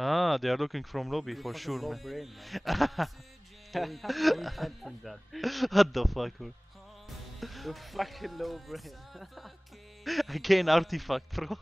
Ah, they are looking from lobby You for fucking sure, low man. brain, man. Why you- why you sensing that? what the fuck, bro? You fucking low brain. Again, artifact, bro.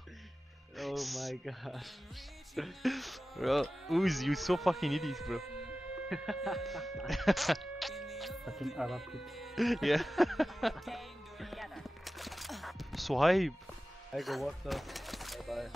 oh my god. Bro, Uzi, you so fucking idiot, bro. Fucking Arab kid. yeah. Swipe. I go what the? Bye bye.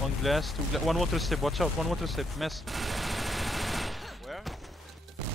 One glass, two gla one water step, watch out, one water step, mess. Where?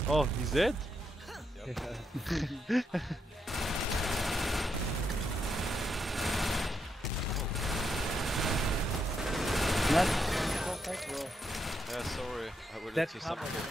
Oh, he's dead? Yeah. Not perfect, bro. Yeah, sorry. I will let you hammer. something.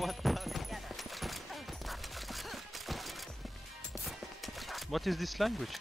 What the? What is this language?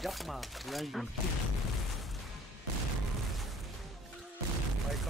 Yapma. Language.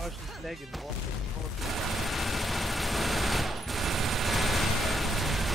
My gosh, is lagging. What?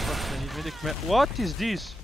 Fuck, I need medic ma- What is this?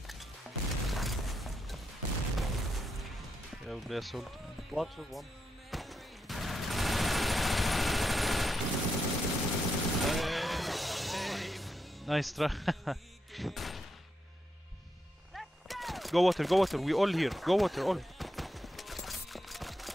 Yeah, we'll assault. Watch one. Nice try. go water, go water, we all here. Go water, all.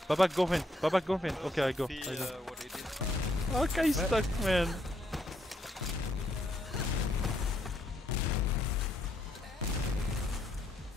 Babak, go vent. Babak, go vent. Okay, I go. I go. uh, what it is. Okay, stuck, man.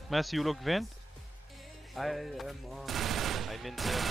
Mass, you look vent. I am on. I'm in there.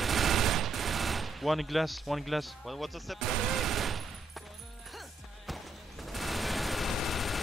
One glass, one glass. One water step.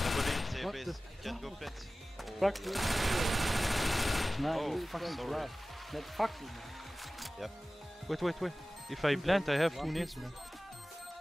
Nobody in safe What base. the Can go plant. Oh, Fuck you. No, Oh, you fucking sorry. glass. That fuck you, man. Wait, wait, wait. If I plant, I have two One nades, man.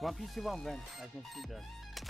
One PC, one vent. I can see that.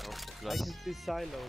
Oh, I can see silo.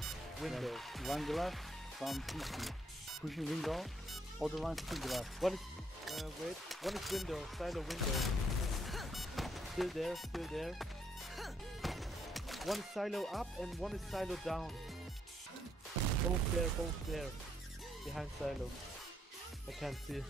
Window. Like, one glass, one PC. Pushing window, other one still glass. What is? Uh, wait. One is window. Silo window. Still there. Still there. One is silo up and one is silo down. Both there. Both there. Behind silo. I can't see.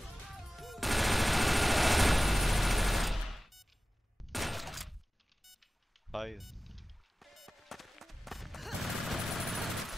Hi.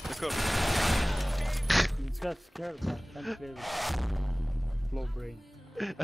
Look up. It's got scared, man. Can't play with low brain. Die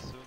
soon.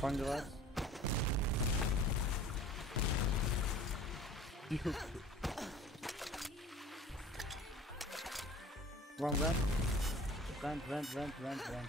One glass. One vent. Vent, vent, vent, vent, vent.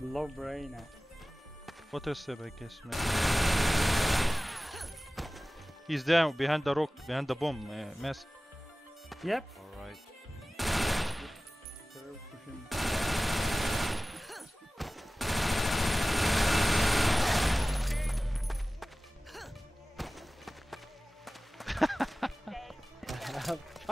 Low brain. eh. Water step, I guess, man. He's there behind the rock, behind the bomb, uh, mess. Yep. Alright.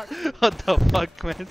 They're what the fuck, man? Bitch.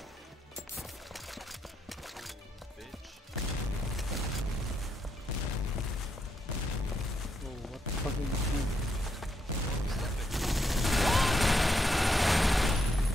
Oh, what the fuck is this?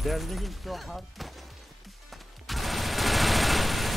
They're leaking so hard.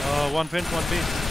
Uh, one vent, one base.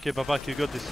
Okay, Babak, you got this.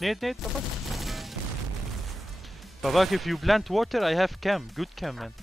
Nate, Nate, Babak. Babak, if you plant water, I have cam. Good cam, man.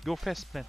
Okay. Go fast, man.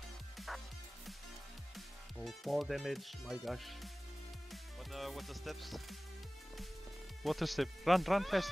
Oh, fall damage. My gosh. What, uh, water steps. Water step. Run, run fast.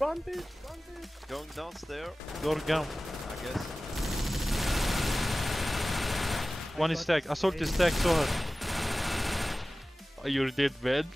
Run, bitch. Run, bitch. Going downstairs, Door down. I guess. One is stacked. Assault is stacked, so hard. Oh, you're dead, man.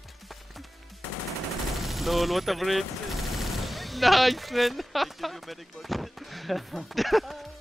Lol, what a brain. Nice, man.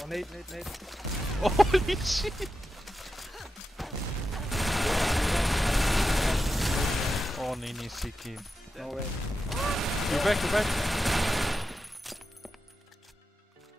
One eight, eight, eight. Holy shit. Oh, Nini Siki. No way. You're back, you're back.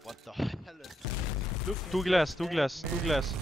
What the hell is that? Looking Two glass, two glass, two glass.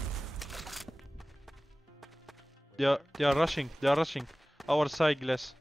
They are, they are rushing, they are rushing. Our side glass.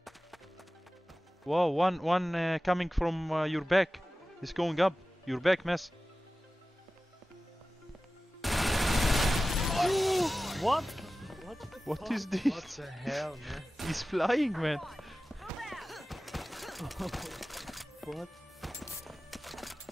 Wow, one, one uh, coming from uh, your back. He's going up. Your back, mess. What? What? the What fuck? What this? the hell, man? He's flying, man. What?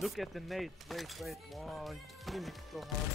Look at the nades. Wait, wait. Wow, he's killing me so hard.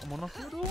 Come on, Arturo.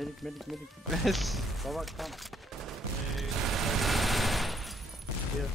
Medic, medic, medic. Yes. Baba, come. Here.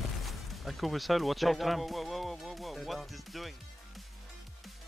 I cover silo. Watch Whoa, out, whoa, ramp. whoa, whoa, whoa, whoa, whoa, Stay what down. is doing?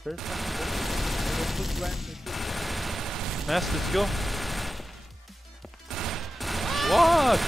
First one. They put rank, they put- Mass, let's go. What?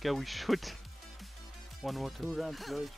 Okay, we shoot. One water. Two ramps, low HP.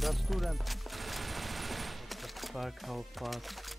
That's two ramps. Fuck, how fast.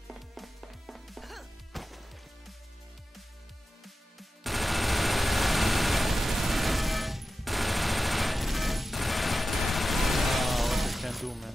Ah, what I can do, man.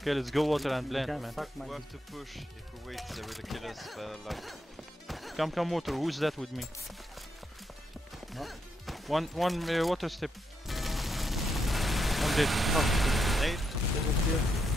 Okay, let's go water and You plant, man. We have to push. If we wait, they will kill us. But like, Come, come, water. Who's that with me? No. One, one uh, water step. One dead. Nate, They will kill. Oh, look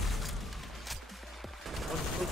at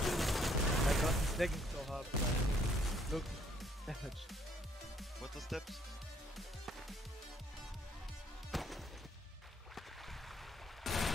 My god, he's lagging so hard, man. Look, damage. what the steps?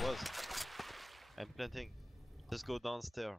Was. I'm planting. Just go downstairs.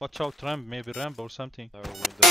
Watch out, ramp. Maybe ramp or something. Our window.